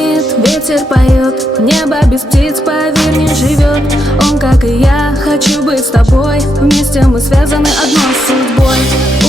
шумит, ветер поет Небо без птиц, поверь, не живет. Он, как и я, хочу быть с тобой. Вместе мы связаны одной судьбой.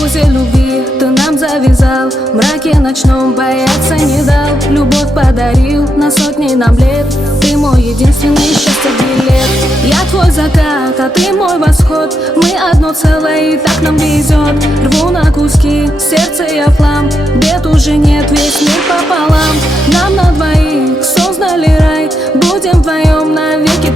Узел любви ты завязал В мраке ночном бояться не дал. Любовь подарил на сотни нам лет. Ты мой единственный счастье билет. Я твой закат, а ты мой восход. Мы одно целое и так нам везет. Рву на куски, сердце я флам Бед уже нет, весь мир пополам. Нам на двоих создали рай. Будем вдвоем навеки,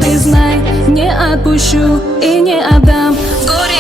ты знай. Не отпущу и не отдам. Горе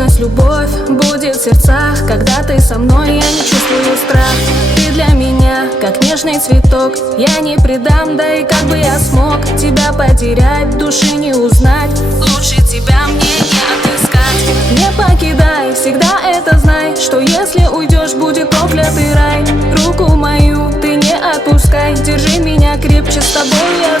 Любовь будет в сердцах. Когда ты со мной, я не чувствую страх. Ты для меня, как нежный цветок Я не предам, да и как бы я смог Тебя потерять, души не узнать. Лучше тебя мне не отыскать. Не покидай, всегда это знай Что если уйдешь, будет проклятый рай. Руку мою ты не отпускай Держи меня крепче, с тобой я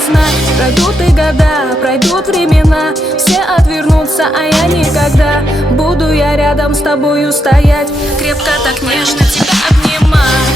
знаю Пройдут и года, пройдут времена. Все отвернутся, а я никогда Буду я рядом с тобою стоять. Крепко так нежно тебя обнимать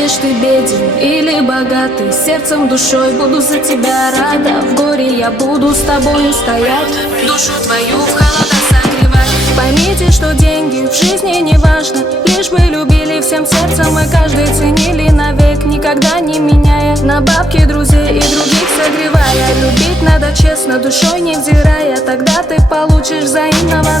Будешь ты беден или богатый Сердцем, душой буду за тебя рада. В горе я буду с тобою стоять Душу твою в холода согревать. Поймите, что деньги в жизни не важно Лишь бы любили всем сердцем и каждый ценили навек Никогда не меняя. На бабки друзей и других согревая. Любить надо честно, душой не взирая Тогда ты получишь взаимного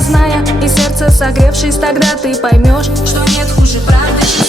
зная. И сердце согревшись, тогда ты поймешь Что нет хуже правды,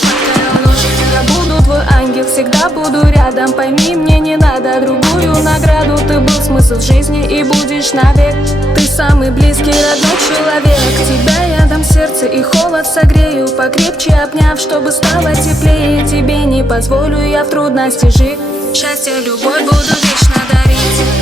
твой ангел, всегда буду рядом. Пойми, мне не надо другую награду. Ты был смысл жизни и будешь навек Ты самый близкий, родной человек. Тебя я дам сердце и холод согрею. Покрепче обняв, чтобы стало теплее. Тебе не позволю я в трудности жить. Счастье, любовь буду вечно дарить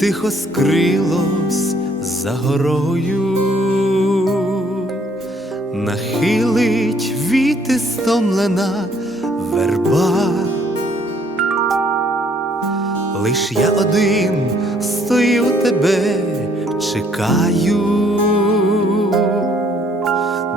тихо скрилось за горою, нахилить віти стомлена верба. Лиш я один стою тебе, чекаю.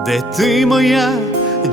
де ти моя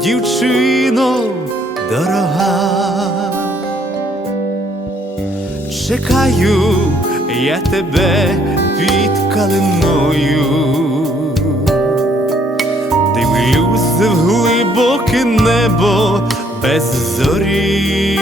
дівчино дорога? Чекаю я тебе під калиною, дивлюсь в глибоке небо без зорі.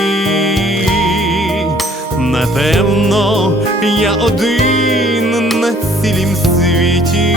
Напевно, я один на цілім світі,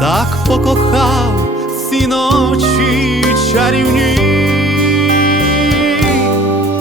так покохав ці ночі чарівні.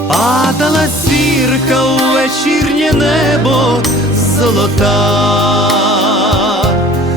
Падала зірка у вечірнє небо золота,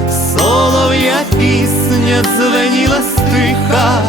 солов'я пісня дзвеніла стиха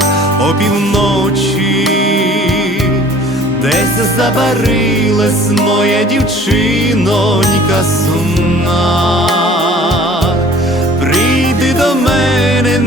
опівночі, десь забарилась моя дівчинонька сумна. Прийди до мене,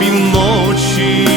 опівночі,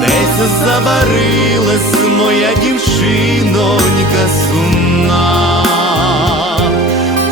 десь забарилась моя дівчинонька сумна.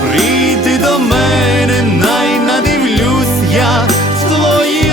Прийди до мене, най надивлюсь я в твої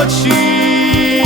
очі.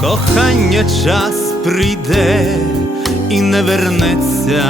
Кохання час прийде і не вернеться,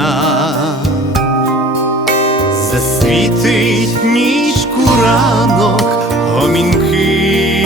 засвітить нічку ранок гомінки,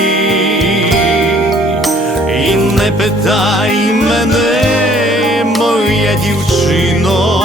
і не питай мене, моя дівчино,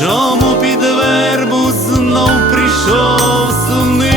чому під вербу знов прийшов сумний,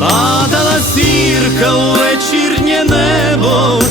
падала зірка у вечірнє небо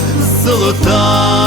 золота,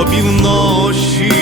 опівночі,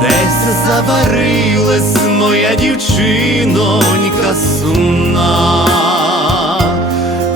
десь забарилась моя дівчинонька сумна.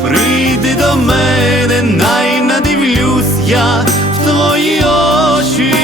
Прийди до мене, най надивлюсь я в твої очі.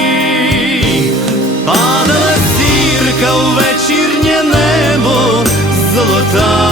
Падала зірка у вечірнє небо золота,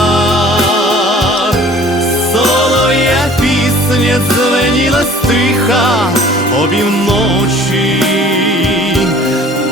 опівночі,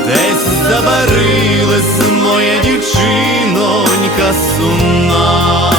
десь забарилась моя дівчинонька сумна.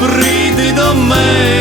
Прийди до мене,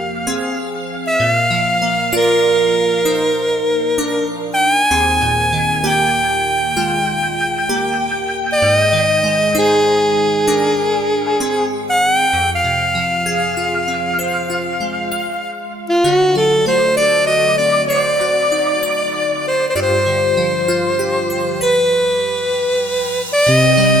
Падала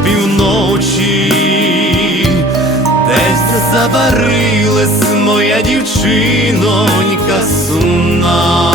опівночі, десь забарилась моя дівчинонька сумна.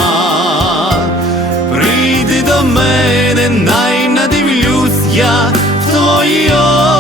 Прийди до мене, най надивлюсь я в твої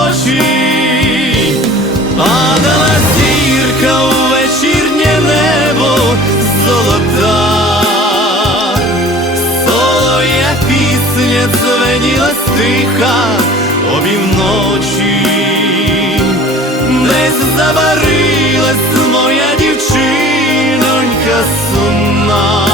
очі. Падала зірка у вечірнє небо золота, солов'я пісня стиха не забарилась моя дівчинонька сумна.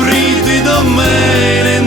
Прийди до мене,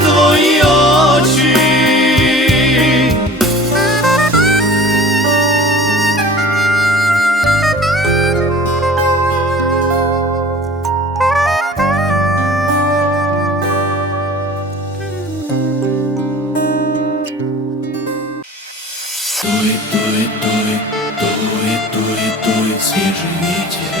свежий ветер